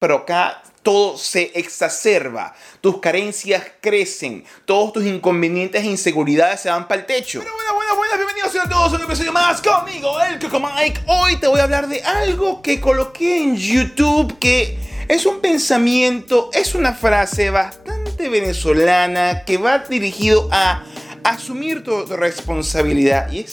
pero acá todo se exacerba, tus carencias crecen, todos tus inconvenientes e inseguridades se van para el techo. Pero buenas, buenas, buenas, bienvenidos a todos a un episodio más conmigo, el Coco Mike. Hoy te voy a hablar de algo que coloqué en YouTube que es un pensamiento, es una frase bastante venezolana que va dirigido a asumir tu, responsabilidad. Y es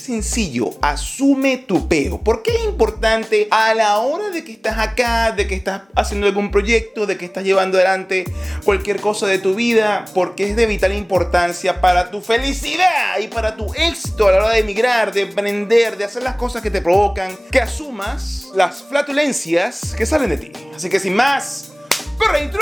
sencillo, asume tu peo. ¿Por qué es importante a la hora de que estás acá, de que estás haciendo algún proyecto, de que estás llevando adelante cualquier cosa de tu vida? Porque es de vital importancia para tu felicidad y para tu éxito a la hora de emigrar, de emprender, de hacer las cosas que te provocan, que asumas las flatulencias que salen de ti. Así que sin más, ¡corre intro!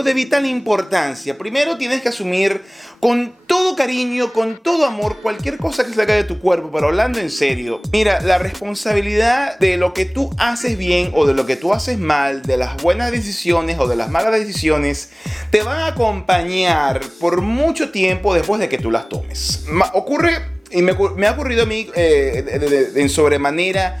De vital importancia. Primero tienes que asumir con todo cariño, con todo amor, cualquier cosa que salga de tu cuerpo, pero hablando en serio. Mira, la responsabilidad de lo que tú haces bien o de lo que tú haces mal, de las buenas decisiones o de las malas decisiones, te van a acompañar por mucho tiempo después de que tú las tomes. ocurre, y me, ha ocurrido a mí eh, en sobremanera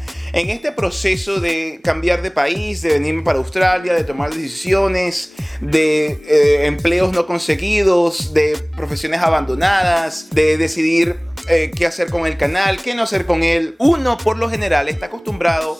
en este proceso de cambiar de país, de venirme para Australia, de tomar decisiones, de eh, empleos no conseguidos, de profesiones abandonadas, de decidir eh, qué hacer con el canal, qué no hacer con él, uno por lo general está acostumbrado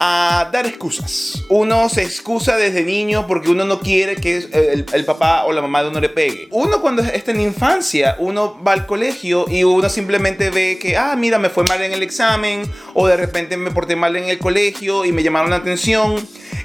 a dar excusas. Uno se excusa desde niño porque uno no quiere que el, el, papá o la mamá de uno le pegue. Uno cuando está en infancia, uno va al colegio y uno simplemente ve que, ah, mira, me fue mal en el examen o de repente me porté mal en el colegio y me llamaron la atención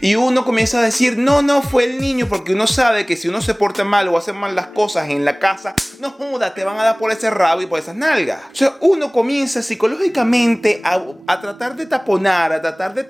y uno comienza a decir, no, no, fue el niño, porque uno sabe que si uno se porta mal o hace mal las cosas en la casa, no joda, te van a dar por ese rabo y por esas nalgas. O sea, uno comienza psicológicamente a, a tratar de taponar, a tratar de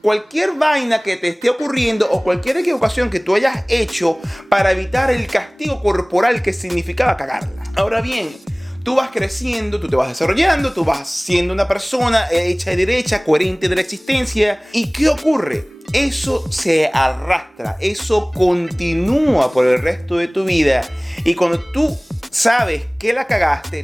cualquier vaina que te esté ocurriendo o cualquier equivocación que tú hayas hecho para evitar el castigo corporal que significaba cagarla. Ahora bien, tú vas creciendo, tú te vas desarrollando, tú vas siendo una persona hecha y derecha, coherente de la existencia. ¿Y qué ocurre? eso se arrastra, eso continúa por el resto de tu vida. Y cuando tú sabes que la cagaste,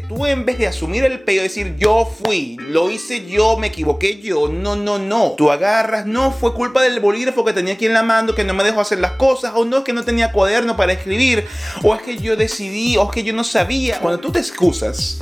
tú en vez de asumir el peo y decir yo fui, lo hice yo, me equivoqué yo, no, no, no. Tú agarras, no, fue culpa del bolígrafo que tenía aquí en la mano que no me dejó hacer las cosas, o no es que no tenía cuaderno para escribir, o es que yo decidí, o es que yo no sabía. Cuando tú te excusas,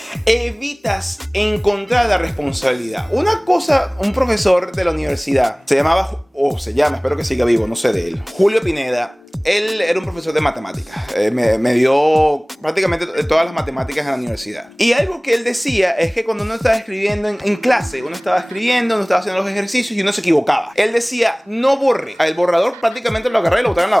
evitas encontrar la responsabilidad. Una cosa, un profesor de la universidad, se llamaba, o se llama, espero que siga vivo, no sé de él, Julio Pineda, él era un profesor de matemáticas. Eh, me, dio prácticamente todas las matemáticas en la universidad. Y algo que él decía es que cuando uno estaba escribiendo en, clase, uno estaba escribiendo, uno estaba haciendo los ejercicios y uno se equivocaba. Él decía, no borre. El borrador prácticamente lo agarré y lo botaron en la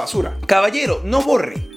basura. Caballero, no borre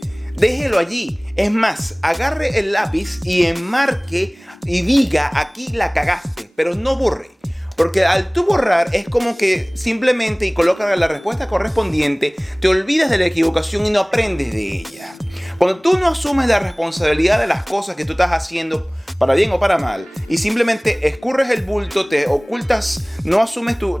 déjelo allí. Es más, agarre el lápiz y enmarque y diga, aquí la cagaste, pero no borre. Porque al tú borrar es como que simplemente y colocar la respuesta correspondiente, te olvidas de la equivocación y no aprendes de ella. Cuando tú no asumes la responsabilidad de las cosas que tú estás haciendo, para bien o para mal, y simplemente escurres el bulto, te ocultas, no asumes tu,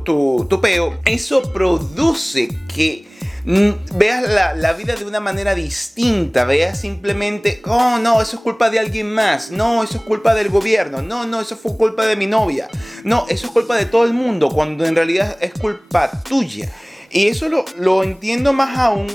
tu, tu peo, eso produce que veas la, vida de una manera distinta, veas simplemente, oh no, eso es culpa de alguien más, no, eso es culpa del gobierno, no, no, eso fue culpa de mi novia, no, eso es culpa de todo el mundo, cuando en realidad es culpa tuya. Y eso lo, lo entiendo más aún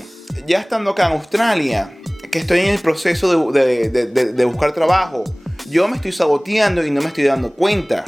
ya estando acá en Australia, que estoy en el proceso de, de, de, buscar trabajo. Yo me estoy saboteando y no me estoy dando cuenta.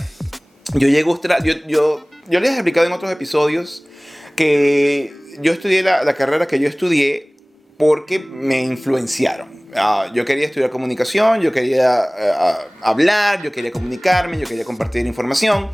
Yo llego a Australia, yo, yo, yo les he explicado en otros episodios que yo estudié la, carrera que yo estudié porque me influenciaron. Ah, yo quería estudiar comunicación, yo quería ah, hablar, yo quería comunicarme, yo quería compartir información.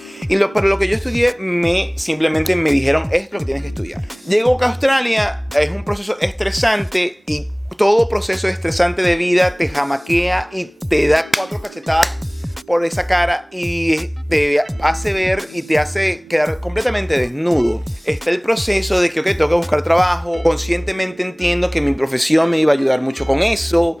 Y lo, pero lo que yo estudié, me simplemente me dijeron, es lo que tienes que estudiar. Llego a Australia, es un proceso estresante y todo proceso estresante de vida te jamaquea y te da cuatro cachetadas por esa cara y te hace ver y te hace quedar completamente desnudo. Está el proceso de que, ok, tengo que buscar trabajo. Conscientemente entiendo que mi profesión me iba a ayudar mucho con eso,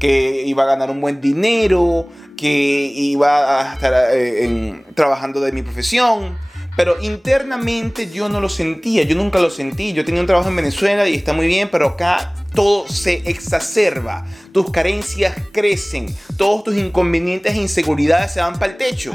que iba a ganar un buen dinero, que iba a estar eh, trabajando de mi profesión. Pero internamente yo no lo sentía, yo nunca lo sentí. Yo tenía un trabajo en Venezuela y está muy bien, pero acá todo se exacerba. Tus carencias crecen, todos tus inconvenientes e inseguridades se van para el techo.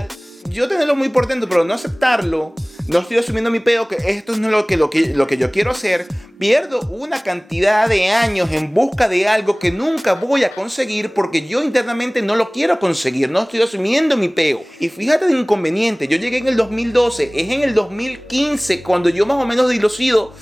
Yo tenerlo muy por dentro, pero no aceptarlo, no estoy asumiendo mi peo, que esto no es lo que, lo, que, lo que yo quiero hacer, pierdo una cantidad de años en busca de algo que nunca voy a conseguir porque yo internamente no lo quiero conseguir, no estoy asumiendo mi peo. Y fíjate de inconveniente, yo llegué en el 2012, es en el 2015 cuando yo más o menos dilucido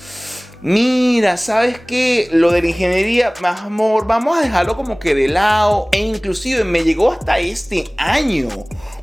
Mira, ¿sabes qué? Lo de la ingeniería, más amor, vamos a dejarlo como que de lado. E inclusive me llegó hasta este año.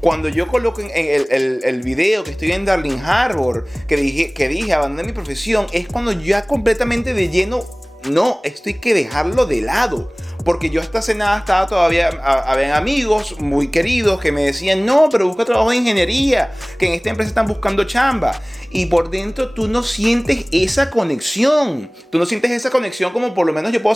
Cuando yo coloco en el, el, video que estoy en Darling Harbor, que dije, que dije, abandoné mi profesión, es cuando ya completamente de lleno, no, esto hay que dejarlo de lado porque yo esta nada estaba todavía, había amigos muy queridos que me decían, no, pero busca trabajo de ingeniería, que en esta empresa están buscando chamba. Y por dentro tú no sientes esa conexión. Tú no sientes esa conexión como por lo menos yo puedo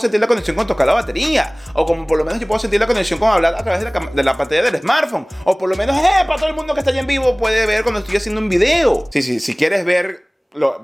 sentir la conexión con tocar la batería. O como por lo menos yo puedo sentir la conexión con hablar a través de la, de la pantalla del smartphone. O por lo menos, eh, para todo el mundo que está allá en vivo puede ver cuando estoy haciendo un video. Sí, sí, si quieres ver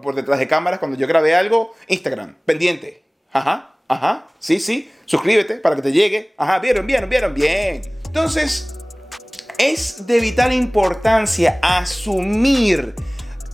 por detrás de cámaras cuando yo grabé algo, Instagram, pendiente. Ajá. Ajá, sí, sí. Suscríbete para que te llegue. Ajá, vieron, vieron, vieron, bien. Entonces, es de vital importancia asumir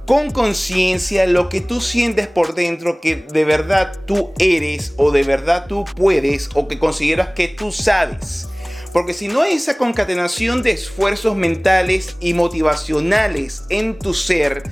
con conciencia lo que tú sientes por dentro que de verdad tú eres o de verdad tú puedes o que consideras que tú sabes. Porque si no hay esa concatenación de esfuerzos mentales y motivacionales en tu ser,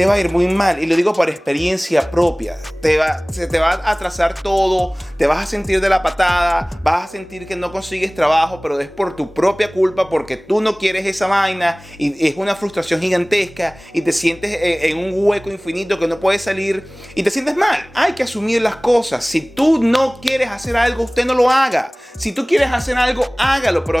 te va a ir muy mal. Y lo digo por experiencia propia. Te va, se te va a atrasar todo, te vas a sentir de la patada, vas a sentir que no consigues trabajo, pero es por tu propia culpa, porque tú no quieres esa vaina y es una frustración gigantesca y te sientes en un hueco infinito que no puedes salir y te sientes mal. Hay que asumir las cosas. Si tú no quieres hacer algo, usted no lo haga. Si tú quieres hacer algo, hágalo, pero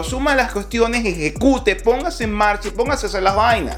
asuma las cuestiones, ejecute, póngase en marcha y póngase a hacer las vainas.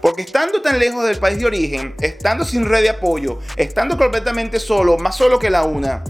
Porque estando tan lejos del país de origen, estando sin red de apoyo, estando completamente solo, más solo que la una,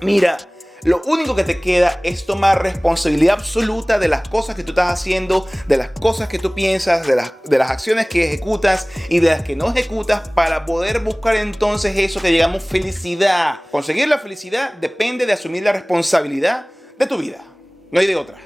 mira, lo único que te queda es tomar responsabilidad absoluta de las cosas que tú estás haciendo, de las cosas que tú piensas, de las, de las acciones que ejecutas y de las que no ejecutas para poder buscar entonces eso que llamamos felicidad. Conseguir la felicidad depende de asumir la responsabilidad de tu vida. No hay de otra.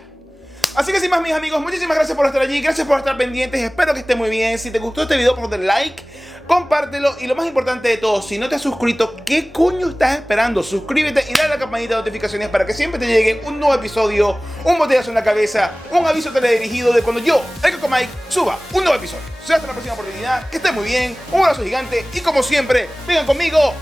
Así que sin más mis amigos, muchísimas gracias por estar allí, gracias por estar pendientes, espero que esté muy bien. Si te gustó este video, darle like, compártelo y lo más importante de todo, si no te has suscrito, ¿qué coño estás esperando? Suscríbete y dale a la campanita de notificaciones para que siempre te llegue un nuevo episodio, un botellazo en la cabeza, un aviso teledirigido de cuando yo, el Coco Mike, suba un nuevo episodio. Será hasta la próxima oportunidad, que esté muy bien, un abrazo gigante y como siempre, vengan conmigo,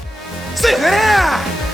¡Se!